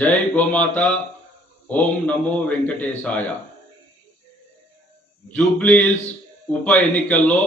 జై గోమాత ఓం నమో వెంకటేశాయ. జూబ్లీస్ ఉప ఎన్నికల్లో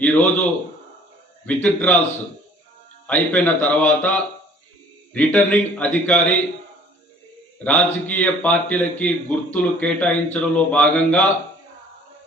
ఈరోజు విత్డ్రాల్స్ అయిపోయిన తర్వాత రిటర్నింగ్ అధికారి రాజకీయ పార్టీలకి గుర్తులు కేటాయించడంలో భాగంగా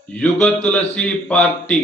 యుగ తులసి పార్టీ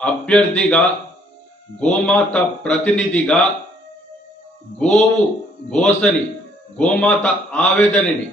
అభ్యర్థిగా గోమాత ప్రతినిధిగా గోవు గోసని గోమాత ఆవేదనని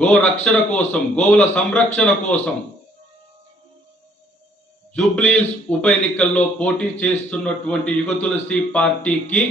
గో రక్షణ కోసం గోవుల సంరక్షణ కోసం జూబ్లీస్ ఉప ఎన్నికల్లో పోటీ చేస్తున్నటువంటి యుగ తులసి పార్టీకి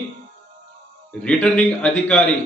రిటర్నింగ్ అధికారి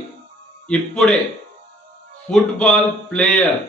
ఇప్పుడే ఫుట్బాల్ ప్లేయర్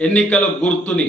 ఎన్నికల గుర్తుని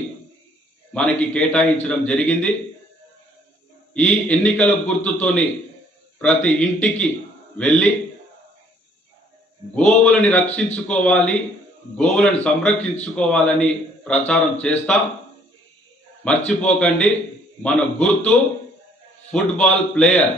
మనకి కేటాయించడం జరిగింది. ఈ ఎన్నికల గుర్తుతోని ప్రతి ఇంటికి వెళ్ళి గోవులని రక్షించుకోవాలి గోవులను సంరక్షించుకోవాలని ప్రచారం చేస్తాం. మర్చిపోకండి మన గుర్తు ఫుట్బాల్ ప్లేయర్.